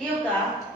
ఈ యొక్క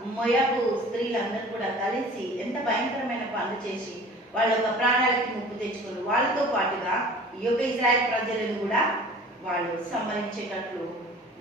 మోయాబో స్త్రీలందరూ కూడా కలిసి ఎంత భయంకరమైన పనులు చేసి వాళ్ళ యొక్క ప్రాణాలకి ముప్పు తెచ్చుకున్నారు వాళ్ళతో పాటుగా ఈ యొక్క ఇజ్రాయెల్ ప్రజలను కూడా వాళ్ళు సంహరించేటట్లు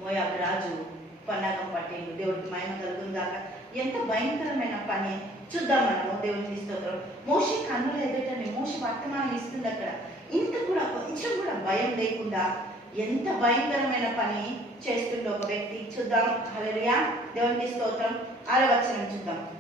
మోయాబు రాజు పన్నాగం పట్టిండు. దేవుడికి మహిమ కలుగుందాక ఎంత భయంకరమైన పని. చూద్దాం మనము దేవుడిని స్తోత్రం. మోషి కన్నులు ఎదుటని మోషి వర్తమానం ఇస్తుంది అక్కడ. ఇంత కూడా కొంచెం కూడా భయం లేకుండా ఎంత భయంకరమైన పని చేస్తుండో ఒక వ్యక్తి. చూద్దాం. హలరియా దేవునికి స్తోత్రం. ఆరో చూద్దాం.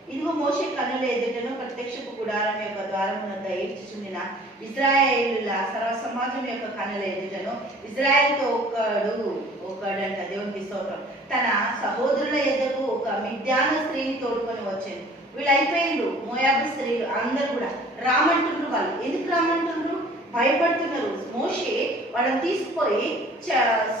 ఇదిగో మోసే కన్నుల ఎదుటను ప్రత్యక్షపు గుడారం యొక్క ద్వారమునంద ఏడ్చుచుండిన ఇజ్రాయేలుల సర్వ సమాజం యొక్క కన్నుల ఎదుటను ఇజ్రాయేల్తో ఒకడు ఒకడంట దేవునికి స్తోత్రం. తన సహోదరుల ఎద్దకు ఒక మిద్యాన స్త్రీని తోడుకొని వచ్చాను వీళ్ళు అయిపోయిండ్రు. మోయాబు స్త్రీలు అందరూ కూడా. రామంటున్నారు వాళ్ళు. ఎందుకు రామంటున్నారు భయపడుతున్నారు. మోషే వాళ్ళని తీసుకుపోయి చ-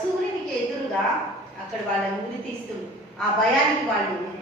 సూర్యునికి ఎదురుగా అక్కడ వాళ్ళని ఊరి తీస్తుంది. ఆ భయానికి వాళ్ళు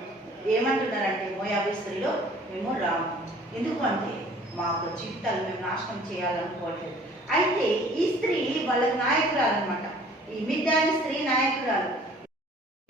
ఏమంటున్నారంటే మోయాభిస్తుల్లో మేము రాము ఎందుకు అంటే మా జీవితాలు మేము నాశనం చేయాలనుకోవట్లేదు. అయితే ఈ స్త్రీ వాళ్ళ నాయకురాలు అనమాట ఈ మిద్దాని స్త్రీ నాయకురాలు.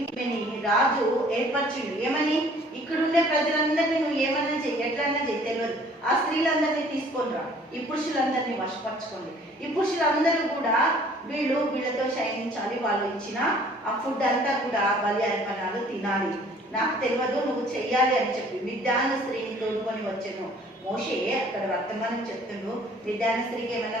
రాజు ఏర్పరచుడు ఏమని? ఇక్కడుండే ప్రజలందరినీ నువ్వు ఏమన్నా చెయ్యి ఎట్లన్నా చెయ్యి తెలియదు ఆ స్త్రీలందరినీ తీసుకొని రా. ఈ పురుషులందరినీ వశపరచుకోండి. ఈ పురుషులందరూ కూడా వీళ్ళు వీళ్ళతో శయనించాలి. వాళ్ళు ఇచ్చిన ఆ ఫుడ్ అంతా కూడా బలి అర్పణాలు తినాలి. నాకు తెలియదు నువ్వు చెయ్యాలి అని చెప్పి విద్యాన స్త్రీని తోడుకొని వచ్చాను. మోషే అక్కడ వర్తమానం చెప్తుండు. విద్యాన స్త్రీకి ఏమైనా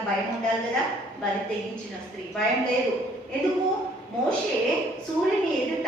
భయం ఉండాలి కదా? బలి తెగించిన స్త్రీ. భయం లేదు. ఎందుకు? మోషే సూర్యుని ఎదుట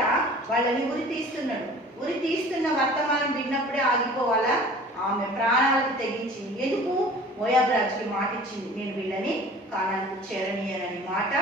వాళ్ళని ఉరి తీస్తున్నాడు. ఉరి తీస్తున్న వర్తమానం విన్నప్పుడే ఆగిపోవాలా? ఆమె ప్రాణాలకు తెగించింది. ఎందుకు? మోయాబ్రాజుకి మాట ఇచ్చింది. నేను వీళ్ళని కానానికి చేరనీయనని మాట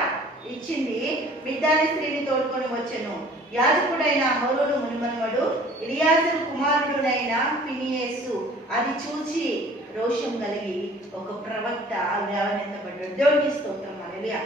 ఇచ్చింది. మిద్దాని స్త్రీని తోడుకొని వచ్చాను. యాజకుడైన హౌరుడు మునిమనుమడు ఇలియాజరు కుమారుడునైన పినియేసు అది చూచి రోషం కలిగి ఒక ప్రవక్త లేవనెత్తబడ్డాడు దేవుడికి స్తోత్రం. అలెలియా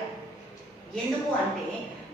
ఎందుకు అంటే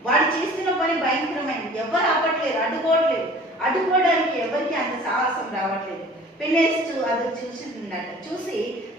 వాడు చేస్తున్న పని భయంకరమైనది ఎవరు ఆపట్లేరు అడ్డుకోవట్లేదు. అడ్డుకోవడానికి ఎవరికి అంత సాహసం రావట్లేదు. పినేస్తూ అది చూసిందట చూసి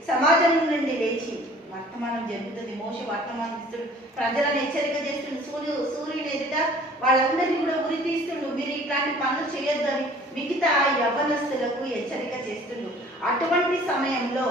సమాజం నుండి లేచి వర్తమానం జరుగుతుంది. మోస వర్తమానం ఇస్తుడు ప్రజలను హెచ్చరిక చేస్తుండు. సూర్యు సూర్యుని ఎదుట వాళ్ళందరినీ కూడా ఉరి తీస్తుండు. మీరు ఇట్లాంటి పనులు చేయొద్దని మిగతా యవనస్తులకు హెచ్చరిక చేస్తుండు. అటువంటి సమయంలో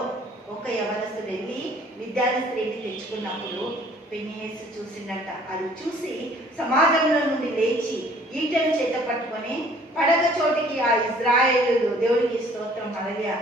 ఒక యవనస్తుడు వెళ్ళి విద్యార్థి స్త్రీని తెచ్చుకున్నప్పుడు పెనియేసి చూసిండట అది చూసి సమాజంలో నుండి లేచి ఈటను చేత పట్టుకొని పడక చోటికి ఆ ఇజ్రాయేలు దేవుడికి స్తోత్రం అలగా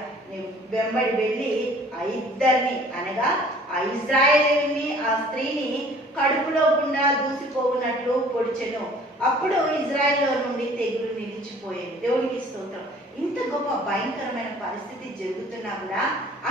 వెంబడి వెళ్ళి ఆ ఇద్దరిని అనగా ఆ ఇజ్రాయేలుని ఆ స్త్రీని కడుపులో గుండా దూసిపోవునట్లు పొడిచెను. అప్పుడు ఇజ్రాయెల్లో నుండి తెగులు నిలిచిపోయేది. దేవుడికి స్తోత్రం. ఇంత గొప్ప భయంకరమైన పరిస్థితి జరుగుతున్నా కూడా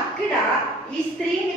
అక్కడ ఈ స్త్రీని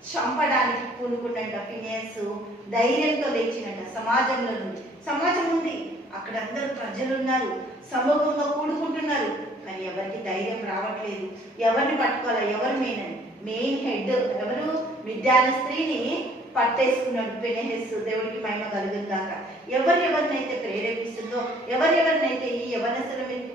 చంపడానికి పూనుకున్నట్ట ఫినియస్ ధైర్యంతో లేచినట్ట సమాజంలో నుంచి సమాజం ఉంది అక్కడ అందరు ప్రజలు ఉన్నారు సమూహంగా కూడుకుంటున్నారు. కానీ ఎవరికి ధైర్యం రావట్లేదు. ఎవరిని పట్టుకోవాలా? ఎవరు మెయిన్ అని? మెయిన్ హెడ్ ఎవరు? విద్యాల స్త్రీని పట్టేసుకున్నాడు పెనహెస్ దేవుడికి మహిమ కలుగుతాక కాక ఎవరినైతే ప్రేరేపిస్తుందో ఎవరెవరినైతే ఈ యవనసల మీదకి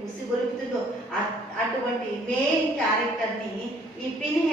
ఉసిగొలుపుతుందో అ- అటువంటి మెయిన్ క్యారెక్టర్ని ఈ పినిహెస్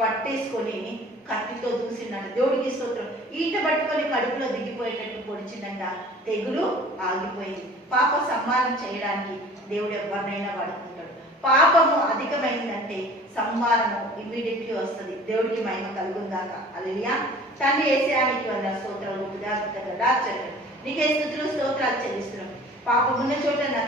పట్టేసుకొని కత్తితో దూసిందంట. దేవుడికి స్తోత్రం. ఈట పట్టుకొని కడుపులో దిగిపోయేటట్టు పొడిచిందంట. తెగులు ఆగిపోయింది. పాప సంహారం చేయడానికి దేవుడు ఎవరినైనా వాడుకుంటాడు. పాపము అధికమైందంటే సంహారము ఇమ్మీడియట్లీ వస్తుంది. దేవుడికి మహిమ కలుగుందాక అలియా తండ్రి వేసేయానికి వల్ల స్తోత్రాలు ఉదాహరణ నీకే స్థుతులు స్తోత్రాలు చెల్లిస్తున్నాం. పాపమున్న చోట నా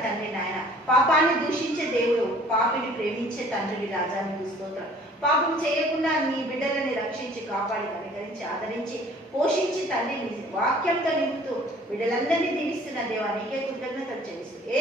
తండ్రి నాయన. పాపాన్ని దూషించే దేవుడు పాపిని ప్రేమించే తండ్రిని రాజా స్తోత్రం. పాపం చేయకుండా నీ బిడ్డలని రక్షించి కాపాడి కనికరించి ఆదరించి పోషించి తండ్రి వాక్యంతో నింపుతూ బిడ్డలందరినీ దీవిస్తున్న దేవా నీకే కృతజ్ఞతలు చెల్లిస్తూ. ఏ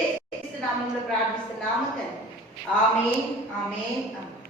నామంలో ప్రార్థిస్తున్నాము తండ్రి. ఆమె ఆమె ఆమెన్.